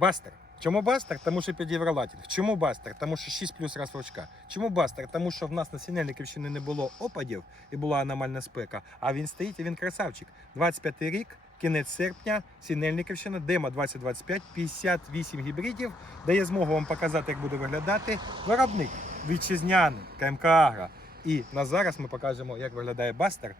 Бастер. Чому бастер? Тому що під євролатінг. Чому бастер? Тому що 6 плюс розсрочка. Чому бастер? Тому що в нас на Сінельниківщині не було опадів і була аномальна спека. А він стоїть і він красавчик. 25 рік, кінець серпня, Сінельниківщина, демо 2025, 58 гібридів, дає змогу вам показати, як буде виглядати виробник вітчизняний КМК Агро. І на зараз ми покажемо, як виглядає бастер,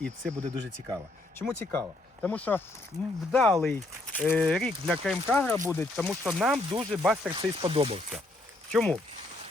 і це буде дуже цікаво. Чому цікаво? Тому що вдалий е, рік для КМК буде, тому що нам дуже бастер цей сподобався. Чому?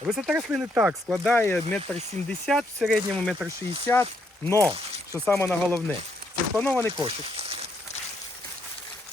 Висота рослини так складає метр сімдесят, в середньому метр шістдесят, но, що саме на головне, це спланований кошик.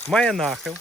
Має нахил.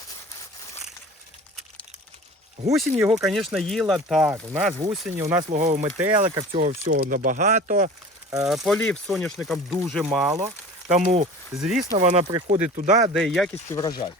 Гусінь його, звісно, їла так. У нас гусінь, у нас логового метелика, цього всього набагато. Е, Полів соняшником дуже мало. Тому, звісно, вона приходить туди, де якість і врожай.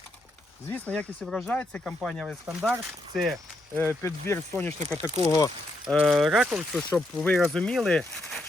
Звісно, якість і врожай це компанія Вестандарт, це е, підбір соняшника такого е, ракурсу, щоб ви розуміли,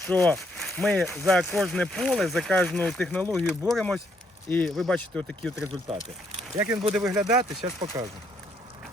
що ми за кожне поле, за кожну технологію боремось, і ви бачите отакі от результати. Як він буде виглядати, зараз покажу.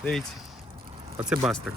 Дивіться. Оце бастер.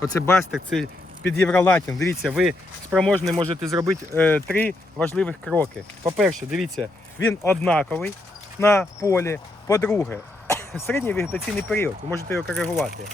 Оце бастер, це під євролатінг. Дивіться, ви спроможні можете зробити е, три важливих кроки. По-перше, дивіться, він однаковий на полі. По-друге, середній вегетаційний період, ви можете його коригувати.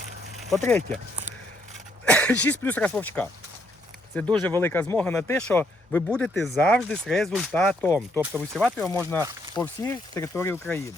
По-третє, 6 плюс розловчка. Це дуже велика змога на те, що ви будете завжди з результатом. Тобто висівати його можна по всій території України.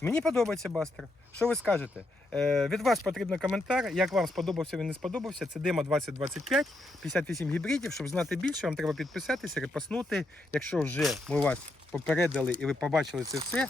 Мені подобається бастер. Що ви скажете? Е, від вас потрібен коментар. Як вам сподобався, він не сподобався. Це демо 2025, 58 гібридів. Щоб знати більше, вам треба підписатися, репоснути. Якщо вже ми вас попередили і ви побачили це все,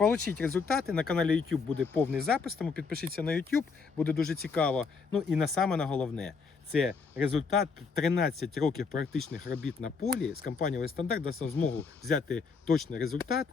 Получіть результати. На каналі YouTube буде повний запис, тому підпишіться на YouTube, буде дуже цікаво. Ну і на саме на головне, це результат 13 років практичних робіт на полі з компанією Стандарт дасть нам змогу взяти точний результат.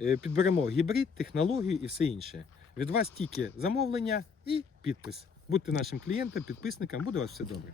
Е, Підберемо гібрид, технологію і все інше. Від вас тільки замовлення і підпис. Будьте нашим клієнтом, підписником, буде у вас все добре.